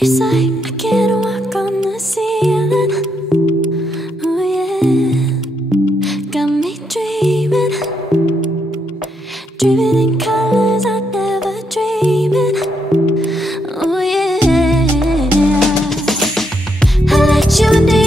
It's like I can't walk on the ceiling. Oh yeah, got me dreaming, dreaming in colors I never. Oh yeah, I let you in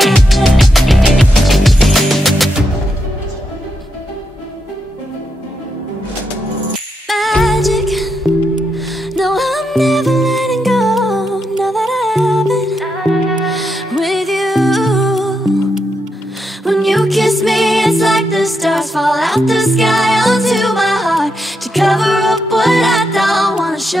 stars fall out the sky onto my heart to cover up what I don't wanna show.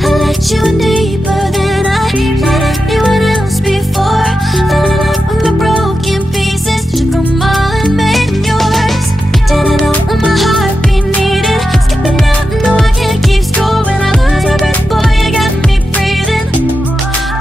I let you in deeper than I let anyone else before. Fell in love with my broken pieces, took 'em all and made yours. Didn't know what my heartbeat needed. Skipping out, no, I can't keep score when I lose my breath. Boy, you got me breathing.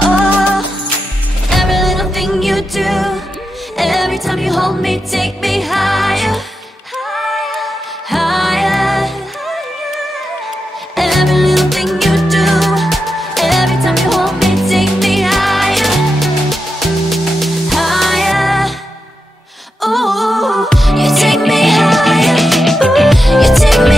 Oh, every little thing you do, Every time you hold me, take me high.